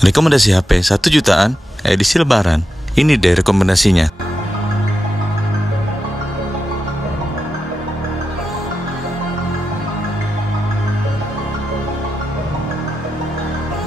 Rekomendasi HP 1 jutaan edisi lebaran. Ini deh rekomendasinya.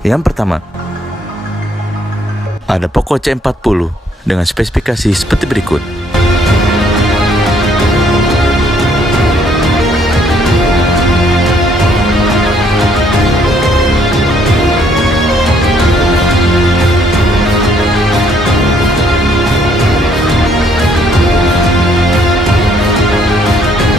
Yang pertama, ada Poco C40 dengan spesifikasi seperti berikut.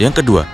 Yang kedua,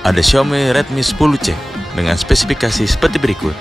ada Xiaomi Redmi 10C dengan spesifikasi seperti berikut.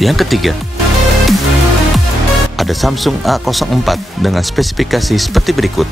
Yang ketiga, ada Samsung A04 dengan spesifikasi seperti berikut.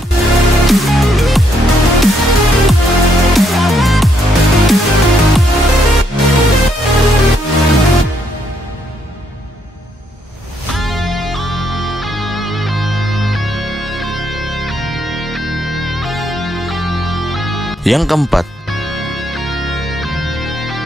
Yang keempat,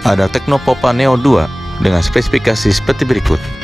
ada Teknopopa Neo 2 dengan spesifikasi seperti berikut.